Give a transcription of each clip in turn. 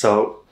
So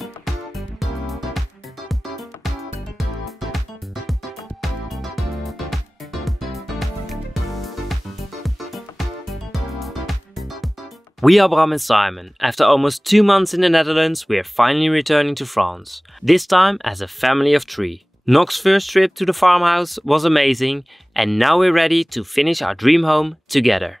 We are Bram and Simon. After almost two months in the Netherlands, we are finally returning to France. This time as a family of three. Nox's first trip to the farmhouse was amazing, and now we're ready to finish our dream home together.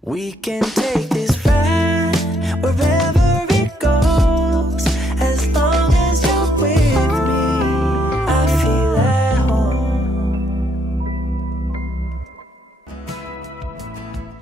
We can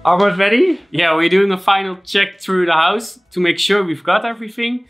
Almost ready? Yeah, we're doing a final check through the house to make sure we've got everything.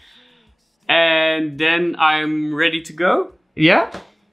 And then I'm ready to go. Yeah?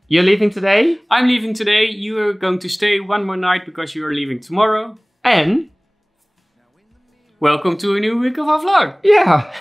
You're leaving today? I'm leaving today. You are going to stay one more night because you are leaving tomorrow. And? Welcome to a new week of our vlog. Yeah.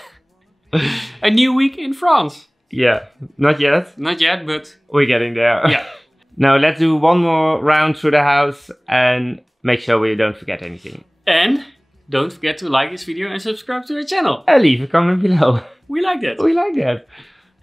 A new week in France. Yeah, not yet. Not yet, but We're getting there. yeah. Now let's do one more round through the house and make sure we don't forget anything. And don't forget to like this video and subscribe to our channel. And leave a comment below. We like that. We like that.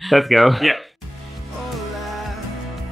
Let's go. Yeah. All I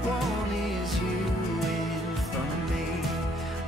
want is you in front of me.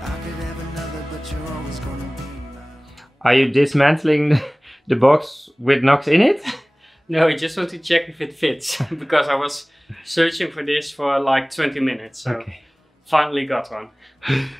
I could have another, but you're always gonna be mine. Are you dismantling the box with Nox in it? No, I just want to check if it fits because I was searching for this for like 20 minutes. So Okay. Finally got one.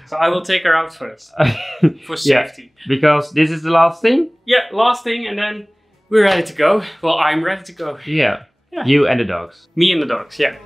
so I will take her out first for safety. Yeah. safety. because this is the last thing? Yeah, last thing, and then we're ready to go. Well, I'm ready to go. Yeah. Yeah. You and the dogs. Me and the dogs, yeah.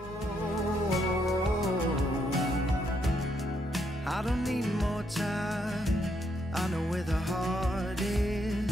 I don't need more time. I know where the heart is.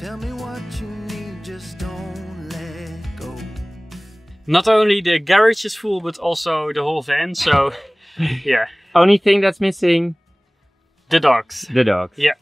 Tell me what you need, just don't let go. Not only the garage is full, but also the whole van. So, yeah, Only thing that's missing, the dogs. the dogs. Yeah,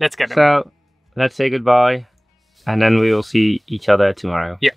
let's get them. So let's say goodbye and then we will see each other tomorrow. Yeah.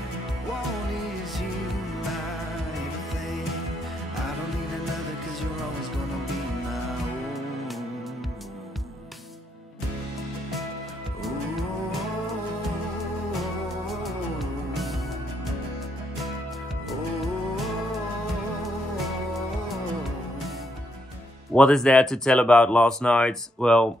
What is there to tell about last night? Well,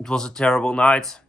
it was a terrible night.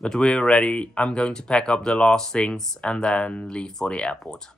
But we're ready. I'm going to pack up the last things and then leave for the airport.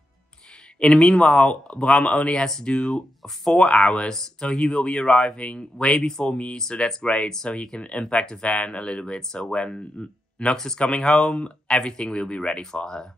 In the meanwhile, Bram only has to do four hours, so he will be arriving way before me, so that's great. So he can impact the van a little bit. So when Nox is coming home, everything will be ready for her.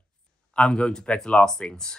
I'm going to pack the last things.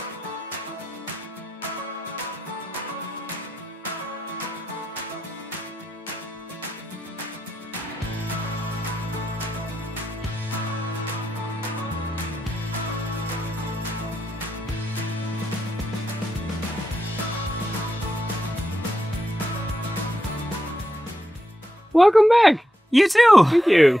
You too! Thank you.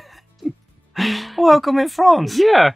Welcome in France! Yeah.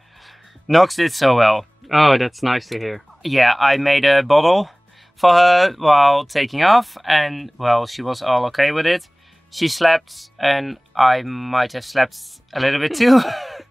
Nox did so well. Oh, that's nice to hear. Yeah, I made a bottle for her while taking off, and well, she was all okay with it. She slept, and I might have slept a little bit too.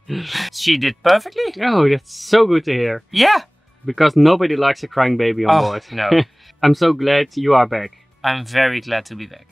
she did perfectly. Oh, that's so good to hear. Yeah. Because nobody likes a crying baby on Oh, board. no. I'm so glad you are back. I'm very glad to be back.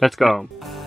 Let's go. Hope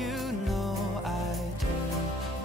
you know I do,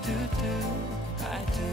do, do, I do.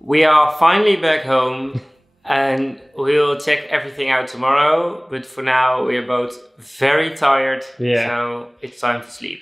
We are finally back home, and we'll check everything out tomorrow. But for now, we are both very tired, Yeah. so it's time to sleep.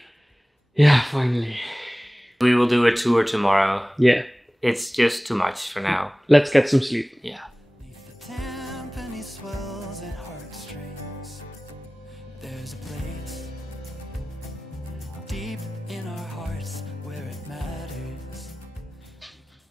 Yeah, finally. We will do a tour tomorrow. Yeah. It's just too much for now. Let's get some sleep. Yeah.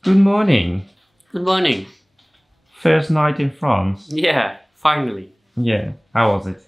Good morning. Good morning. First night in France. Yeah, finally. Yeah. How was it?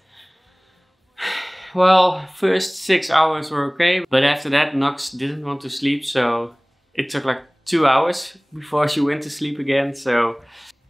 Well, first six hours were okay, but after that, Nox didn't want to sleep, so it took like two hours before she went to sleep again. So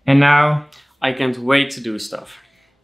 And now? I can't wait to do stuff.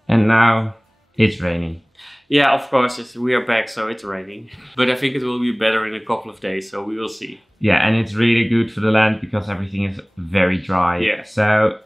And now it's raining. Yeah, of course, it's, we are back, so it's raining. But I think it will be better in a couple of days, so we will see. Yeah, and it's really good for the land because everything is very dry. Yeah. So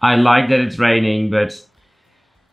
I like that it's raining, but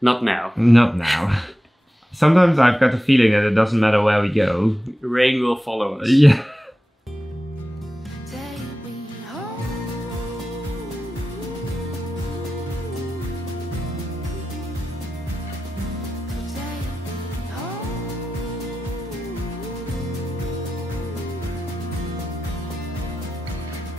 Not now. not now. Sometimes I've got the feeling that it doesn't matter where we go. Rain will follow us. Yeah.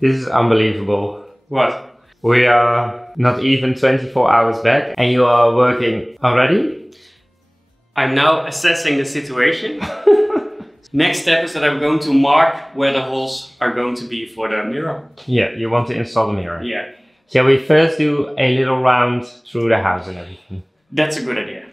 This is unbelievable. What? We are not even 24 hours back and you are working already? I'm now assessing the situation. Next step is that I'm going to mark where the holes are going to be for the mirror. Yeah, you want to install the mirror. Yeah, Shall we first do a little round through the house and everything? that's a good idea.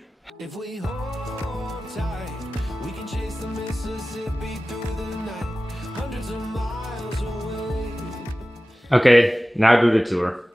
Okay, now do the tour.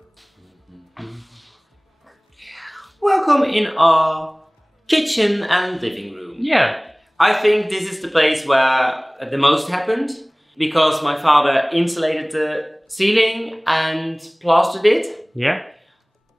Welcome in our kitchen and living room. Yeah. I think this is the place where the most happened because my father insulated the ceiling and plastered it. Yeah?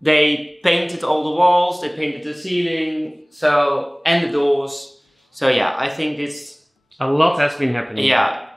They painted all the walls, they painted the ceiling, so and the doors. So yeah, I think this A lot has been happening. yeah.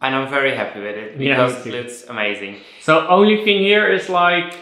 And I'm very happy with it because me it looks amazing. So only thing here is like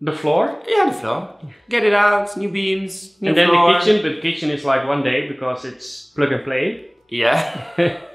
the floor. Yeah, the floor. Get it out, new beams, new and then floor. the kitchen, but kitchen is like one day because it's plug and play. Yeah.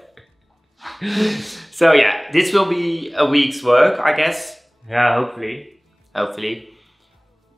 so yeah, this will be a week's work, I guess. Yeah, hopefully. Hopefully.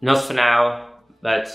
Not for now, but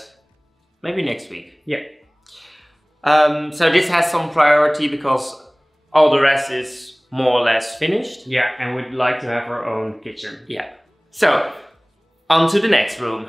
maybe next week. Yeah. Um, so this has some priority because all the rest is more or less finished. Yeah, and we'd like to have our own kitchen. Yeah. So, on to the next room.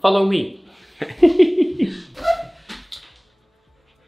Follow me.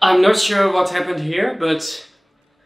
I'm not sure what happened here, but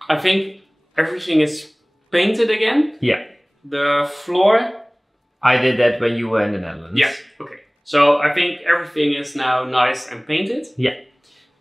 I think everything is painted again. Yeah. The floor. I did that when you were in the Netherlands. Yeah. Okay. So I think everything is now nice and painted. Yeah.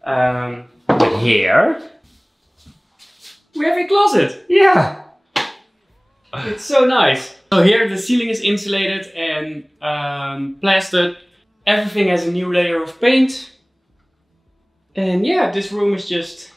Um, But here. We have a closet. Yeah. It's so nice. So here the ceiling is insulated and um, plastered. Everything has a new layer of paint. And yeah, this room is just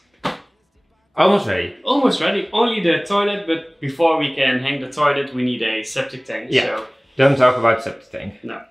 Almost ready. almost ready. Only the toilet, but before we can hang the toilet, we need a septic tank. Yeah. So Don't talk about septic tank. no.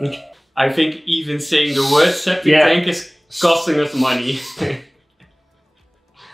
I think even saying the word septic Yeah. tank is costing us money.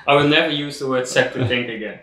I will never use the word septic tank again.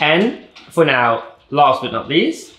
And for now, last but not least,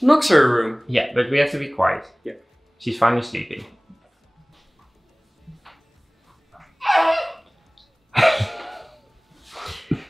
Nox her room. yeah, but we have to be quiet. Yeah. She's finally sleeping.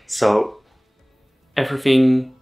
So everything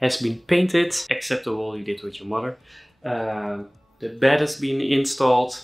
has been painted except the wall you did with your mother. Um, the bed has been installed,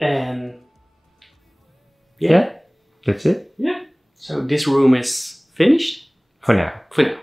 and Yeah. That's it yeah. So this room is finished for now. for now.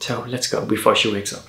So let's go before she wakes up.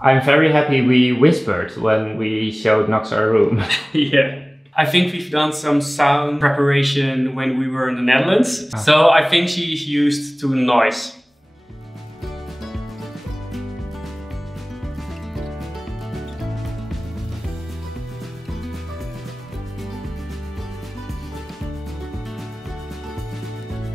I'm very happy we whispered when we showed Nox our room. yeah. I think we've done some sound preparation when we were in the Netherlands. Ah. So I think she's used to noise.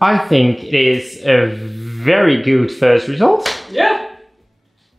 I think it is a very good first result. Yeah.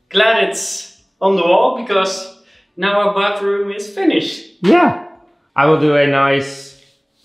Glad it's on the wall because now our bathroom is finished. Yeah. I will do a nice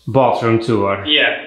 bathroom tour. Yeah.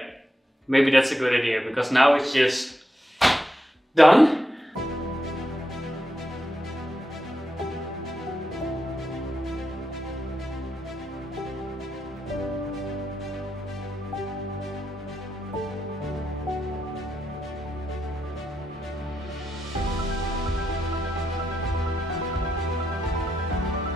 Maybe that's a good idea because now it's just done.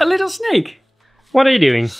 A little snake. What are you doing?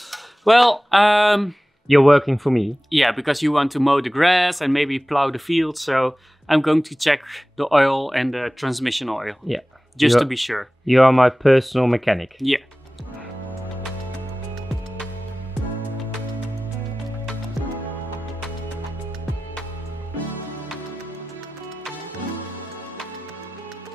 Well, um, You're working for me. yeah, because you want to mow the grass and maybe plow the field, so I'm going to check the oil and the transmission oil Yeah. just You're- to be sure. You are my personal mechanic. Yeah.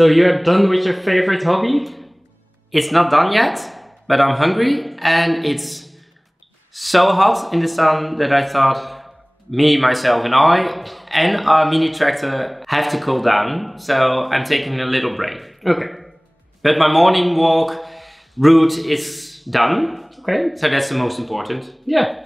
So you're done with your favorite hobby? It's not done yet, but I'm hungry and it's so hot in the sun that I thought me, myself, and I and our mini tractor have to cool down. So I'm taking a little break. Okay. But my morning walk route is done, Okay. so that's the most important. Yeah.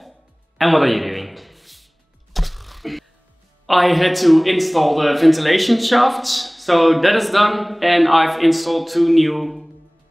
And what are you doing? I had to install the ventilation shafts, so that is done, and I've installed two new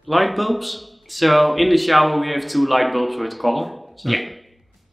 light bulbs. So in the shower we have two light bulbs with color. So- Yeah.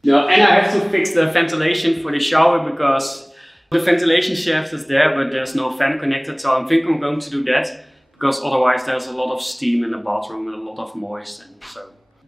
Yeah, and I have to fix the ventilation for the shower because the ventilation shaft is there, but there's no fan connected. So I think I'm going to do that because otherwise there's a lot of steam in the bathroom and a lot of moist, and so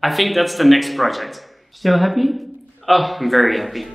I think that's the next project. Still happy? Oh, I'm very happy.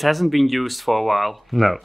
It hasn't been used for a while. No.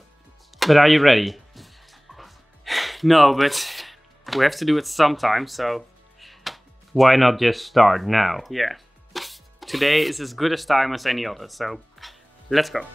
But are you ready? No, but we have to do it sometime, so Why not just start now? yeah. Today is as good a time as any other, so let's go.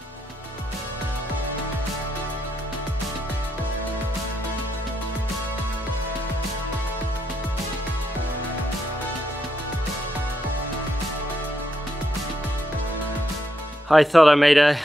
I thought I made a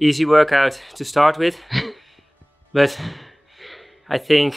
easy workout to start with, but I think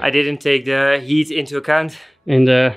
I didn't take the heat into account And the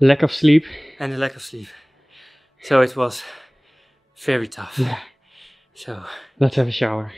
lack of sleep. and the lack of sleep. So it was very tough. So Let's have a shower.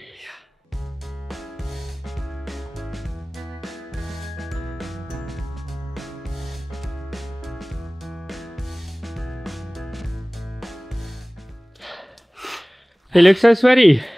You look so sweaty.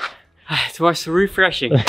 It was refreshing.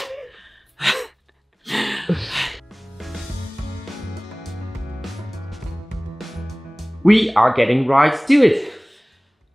We are getting right to it.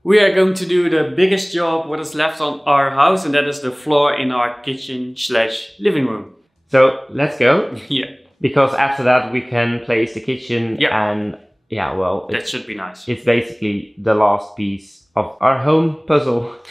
we are going to do the biggest job what is left on our house, and that is the floor in our kitchen slash living room. So let's go. Yeah, Because after that we can place the kitchen Yeah. and yeah, well, that should be nice. it's basically the last piece of our home puzzle.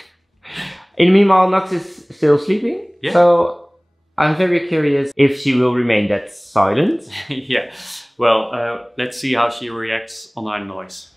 In the meanwhile, Nox is still sleeping. Yeah. So I'm very curious if she will remain that silent. yeah. Well, uh, let's see how she reacts on our noise.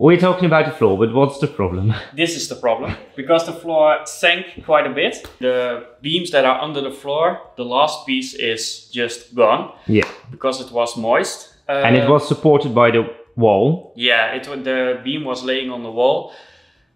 We're talking about the floor, but what's the problem? This is the problem because the floor sank quite a bit. The beams that are under the floor, the last piece is just gone yeah. because it was moist. Uh, And it was supported by the wall. Yeah, it the beam was laying on the wall,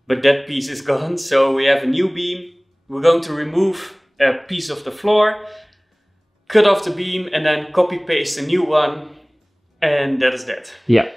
but that piece is gone. So we have a new beam. We're going to remove a piece of the floor, cut off the beam, and then copy paste a new one, and that is that. Yeah.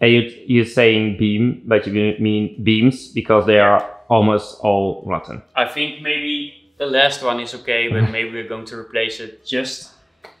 And you, you're saying beam, but you mean beams because they are almost all rotten. I think maybe the last one is okay, but maybe we're going to replace it just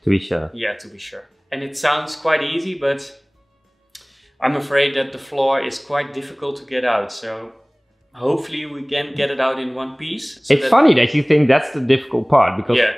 To be sure. yeah to be sure. And it sounds quite easy, but I'm afraid that the floor is quite difficult to get out. So hopefully we can get it out in one piece. so It's that- funny that you think that's the difficult part because Yeah.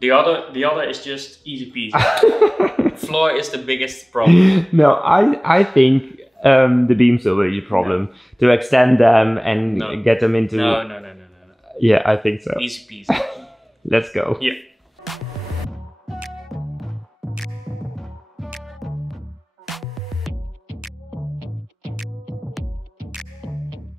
The other the other is just easy peasy. floor is the biggest problem. no, I I think um, the beams are be a problem to extend them and No. get them into. No, no, no, no, no, no. Yeah, I think so. Easy peasy. Let's go. Yeah.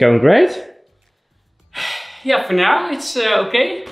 Going great. Yeah, for now it's uh, okay.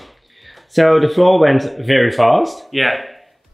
So the floor went very fast. Yeah,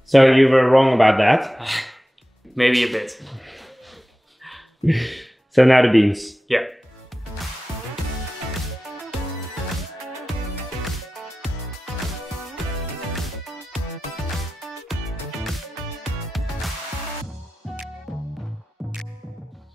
So you were wrong about that. maybe a bit. So now the beams. Yeah.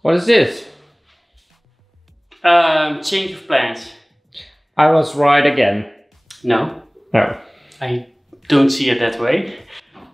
What is this? Um, change of plans. I was right again. No, No. I don't see it that way.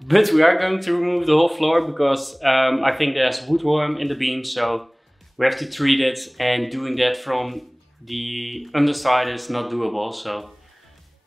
But we are going to remove the whole floor because um, I think there's woodworm in the beam, so we have to treat it. And doing that from the underside is not doable. So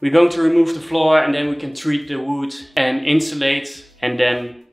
we're going to remove the floor and then we can treat the wood and insulate and then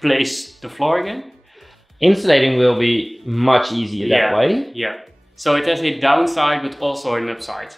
place the floor again. Insulating will be much easier that Yeah. way. Yeah. So it has a downside but also an upside.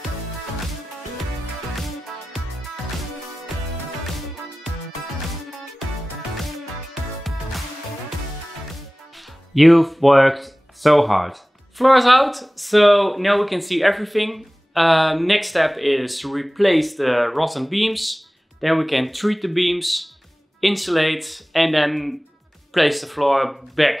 You've worked so hard. Floor is out, so now we can see everything. Um, next step is to replace the rotten beams. Then we can treat the beams, insulate, and then place the floor back.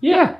Yeah.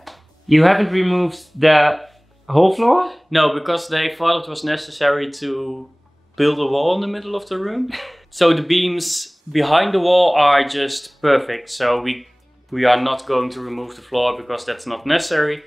You haven't removed the whole floor? No, because they thought it was necessary to build a wall in the middle of the room. so the beams behind the wall are just perfect. So we we are not going to remove the floor because that's not necessary.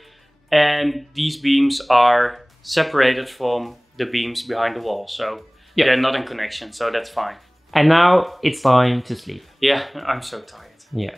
And these beams are separated from the beams behind the wall. So Yeah. they're not in connection, so that's fine. And now it's time to sleep. Yeah, I'm so tired. Yeah.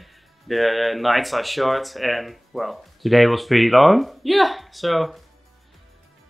The nights are short and well, Today was pretty long. yeah, so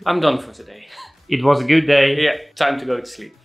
I'm done for today. It was a good day. yeah, time to go to sleep.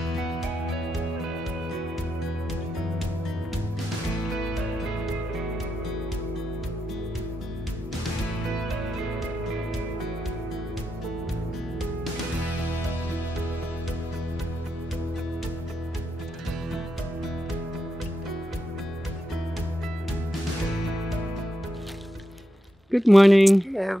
Good morning. Yeah.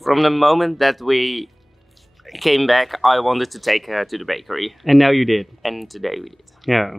From the moment that we came back, I wanted to take her to the bakery, And now you did. and today we did. Yeah.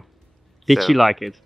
Did So- she like it?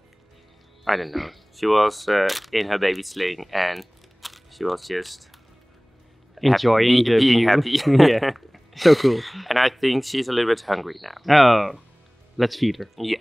I don't know. She was uh, in her baby sling, and she was just happy- Enjoying the being view. happy. yeah. So cool. and I think she's a little bit hungry now. Oh. Let's feed her. Yeah.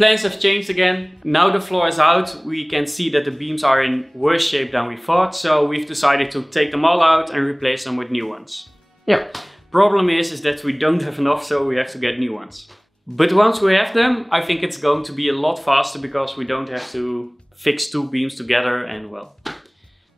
Plans have changed again. Now the floor is out. We can see that the beams are in worse shape than we thought. So we've decided to take them all out and replace them with new ones. Yeah. Problem is, is that we don't have enough, so we have to get new ones. But once we have them, I think it's going to be a lot faster because we don't have to fix two beams together and well,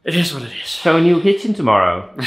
it is what it is. So a new kitchen tomorrow.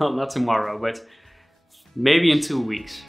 Well, not tomorrow, but maybe in two weeks.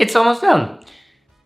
It's almost done.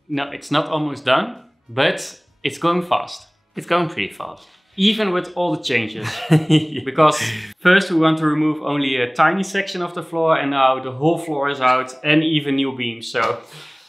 No, it's not almost done, but it's going fast. It's going pretty fast. Even with all the changes. because first we want to remove only a tiny section of the floor and now the whole floor is out and even new beams. So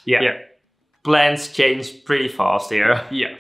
yeah. yeah, Plans change pretty fast here. yeah.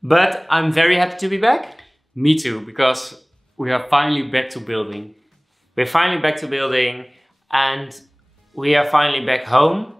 But I'm very happy to be back. Me too, because we are finally back to building. We're finally back to building and we are finally back home.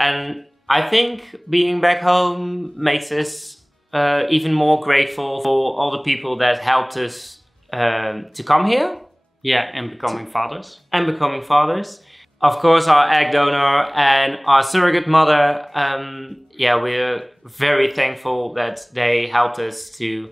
And I think being back home makes us uh, even more grateful for all the people that helped us um, to come here Yeah, and becoming fathers. and becoming fathers. Of course, our egg donor and our surrogate mother. Um, yeah, we're very thankful that they helped us to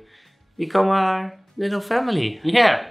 become our little family. Yeah,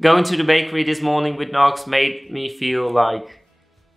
Going to the bakery this morning with Nox made me feel like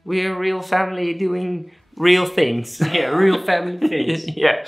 we're a real family doing real things. yeah, real family things. yeah.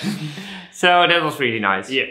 So that was really nice. yeah.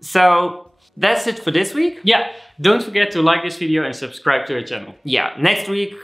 So that's it for this week. Yeah, don't forget to like this video and subscribe to our channel. Yeah, next week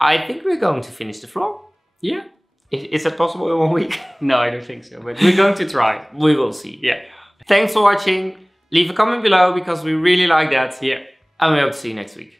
I think we're going to finish the floor. Yeah? Is, is that possible in one week? No, I don't think so, but we're going to try. we will see. Yeah. Thanks for watching. Leave a comment below because we really like that. Yeah. And we hope to see you next week.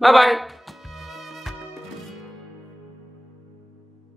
Bye bye.